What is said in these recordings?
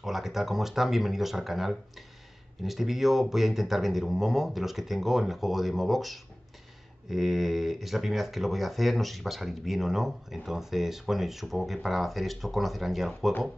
Hola, ¿qué tal? ¿Cómo están? Bienvenidos al canal. En este vídeo voy a intentar vender un momo de los que tengo en el juego de Mobox. Eh, es la primera vez que lo voy a hacer, no sé si va a salir bien o no. Entonces, bueno, supongo que para hacer esto conocerán ya el juego.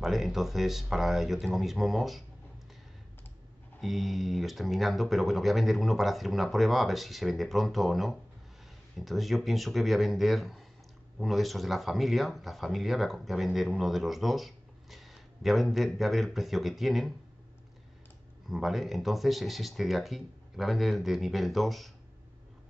¿Vale? Entonces, para yo tengo mis momos y lo estoy minando, pero bueno, voy a vender uno para hacer una prueba, a ver si se vende pronto o no. Entonces yo pienso que voy a vender uno de esos de la familia, la familia, voy a, vender uno de los dos, voy a, vender, voy a ver el precio que tienen, ¿vale? Entonces es este de aquí, voy a vender de nivel 2,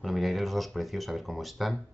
bueno, miraré los dos precios, a ver cómo están.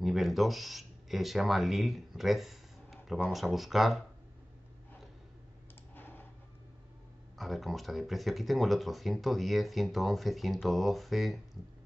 Nivel 2 eh, se llama Lil Red, lo vamos a buscar. A ver cómo está de precio. Aquí tengo el otro, 110, 111, 112,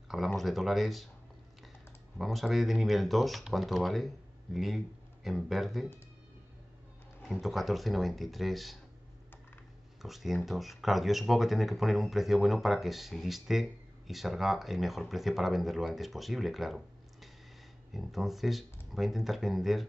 hablamos de dólares, Vamos a ver de nivel 2 cuánto vale. Lil en verde. 114.93. 200. Claro, yo supongo que tendré que poner un precio bueno para que se liste y salga el mejor precio para venderlo antes posible, claro. Entonces voy a intentar vender.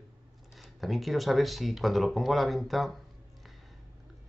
También quiero saber si cuando lo pongo a la venta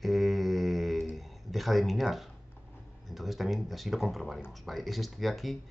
eh, deja de minar. Entonces también así lo comprobaremos. Vale, es este de aquí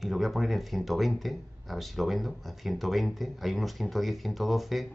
y lo voy a poner en 120, a ver si lo vendo, en 120, hay unos 110, 112,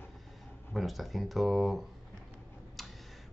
bueno, está 100...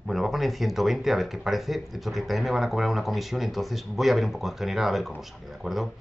Bueno, voy a poner en 120, a ver qué parece, esto que también me van a cobrar una comisión, entonces voy a ver un poco en general, a ver cómo sale, ¿de acuerdo?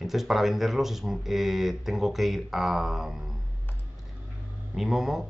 Entonces para venderlos eh, tengo que ir a mi Momo,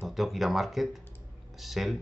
no, tengo que ir a Market, Sell,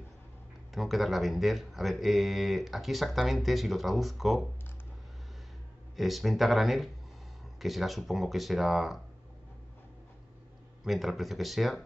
tengo que darle a vender, a ver, eh, aquí exactamente si lo traduzco, es venta granel, que será, supongo que será venta al precio que sea.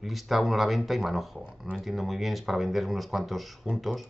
Lista 1 a la venta y manojo. No entiendo muy bien, es para vender unos cuantos juntos.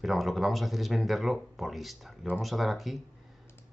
Pero vamos, lo que vamos a hacer es venderlo por lista. Le vamos a dar aquí,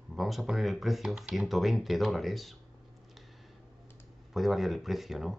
vamos a poner el precio, 120 dólares. Puede variar el precio, ¿no?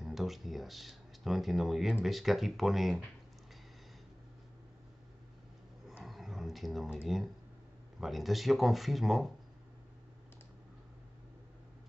En dos días. Esto no entiendo muy bien. ¿Veis que aquí pone... No entiendo muy bien. Vale, entonces si yo confirmo,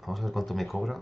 vamos a ver cuánto me cobra.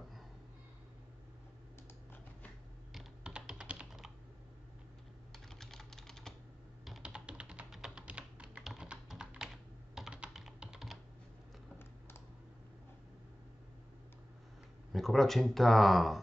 Cobra 80,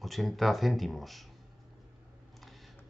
80 céntimos.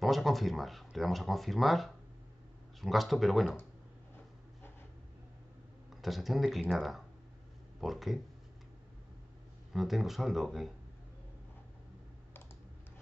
Vamos a confirmar. Le damos a confirmar. Es un gasto, pero bueno, Transacción declinada. ¿Por qué? ¿No tengo saldo o qué?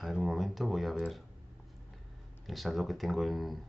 A ver un momento, voy a ver el saldo que tengo en...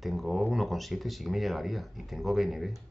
Tengo 1,7, sí que me llegaría. Y tengo BNB.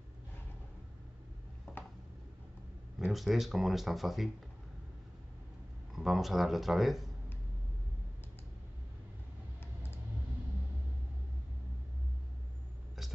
¿Ven ustedes cómo no es tan fácil? Vamos a darle otra vez.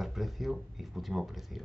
el precio y último precio.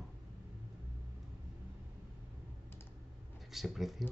Ese precio.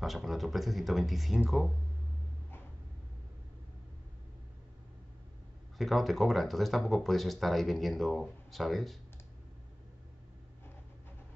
Vamos a poner otro precio, 125. Sí, claro, te cobra, entonces tampoco puedes estar ahí vendiendo, ¿sabes?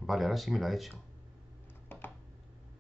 Vale, ahora sí me lo ha hecho.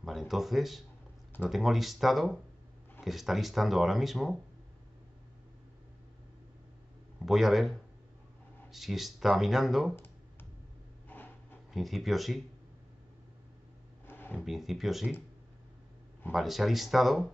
Vale, entonces lo tengo listado que se está listando ahora mismo. Voy a ver si está minando. En principio sí. En principio sí. Vale, se ha listado.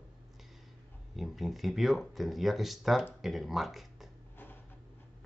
Y en principio tendría que estar en el market.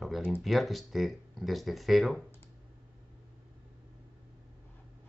Lo voy a limpiar, que esté desde cero.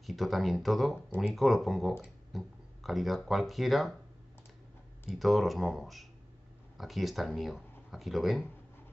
Quito también todo. Único, lo pongo en calidad cualquiera y todos los momos. Aquí está el mío. Aquí lo ven,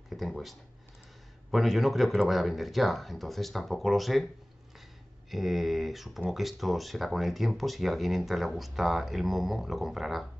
que tengo este. Bueno, yo no creo que lo vaya a vender ya, entonces tampoco lo sé. Eh, supongo que esto será con el tiempo. Si a alguien entra y le gusta el momo, lo comprará.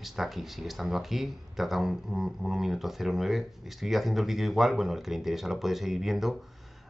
Está aquí, sigue estando aquí. Trata un, un, minuto 09. Estoy haciendo el vídeo igual. Bueno, el que le interesa lo puede seguir viendo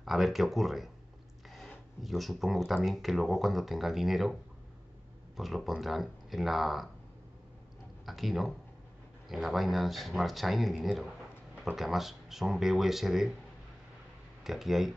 a ver qué ocurre. Yo supongo también que luego cuando tenga el dinero, pues lo pondrán en la, aquí, ¿no? En la Binance Smart Chain el dinero. Porque además son BUSD, que aquí hay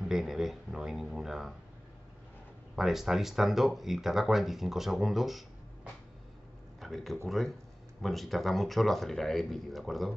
BNB, no hay ninguna... Vale, está listando y tarda 45 segundos. A ver qué ocurre. Bueno, si tarda mucho lo aceleraré el vídeo, ¿de acuerdo?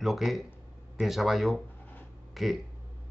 Lo que pensaba yo que,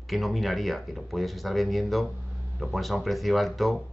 que no minaría, que lo puedes estar vendiendo, lo pones a un precio alto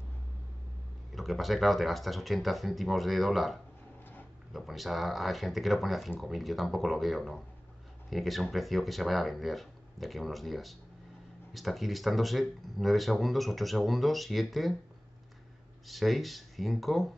lo que pasa es que, claro, te gastas 80 céntimos de dólar. Lo pones a, hay gente que lo pone a 5.000. Yo tampoco lo veo, ¿no? Tiene que ser un precio que se vaya a vender de aquí a unos días. Está aquí listándose 9 segundos, 8 segundos, 7, 6, 5.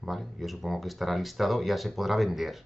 ¿Vale? Yo supongo que estará listado, ya se podrá vender.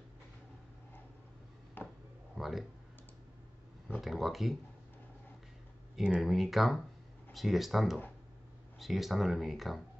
¿Vale? Lo tengo aquí y en el minicam sigue estando. Sigue estando en el minicam.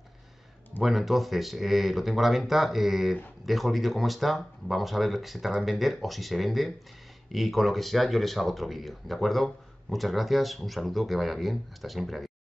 Bueno, entonces eh, lo tengo a la venta. Eh, dejo el vídeo como está. Vamos a ver lo que se tarda en vender o si se vende. Y con lo que sea, yo les hago otro vídeo. ¿De acuerdo? Muchas gracias. Un saludo. Que vaya bien. Hasta siempre. Adiós.